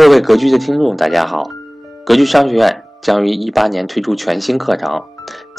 各位格局的听众，大家好！格局商学院将于一八年推出全新课程《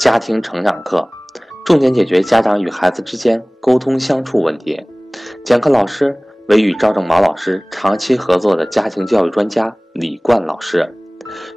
家庭成长课》，重点解决家长与孩子之间沟通相处问题。讲课老师为与赵正毛老师长期合作的家庭教育专家李冠老师。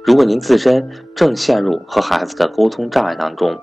如果您自身正陷入和孩子的沟通障碍当中，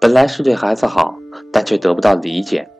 本来是对孩子好，但却得不到理解，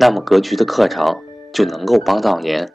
那么格局的课程就能够帮到您。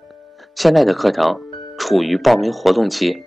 现在的课程。处于报名活动期，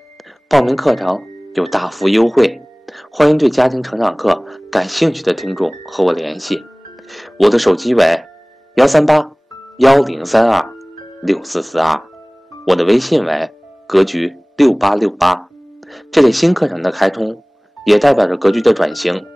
报名课程有大幅优惠，欢迎对家庭成长课感兴趣的听众和我联系。我的手机为幺三八幺零三二六四四二，我的微信为格局六八六八。这类新课程的开通，也代表着格局的转型。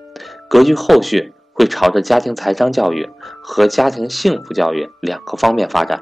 格局后续会朝着家庭财商教育和家庭幸福教育两个方面发展，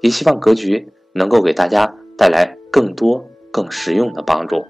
也希望格局能够给大家。带来更多、更实用的帮助。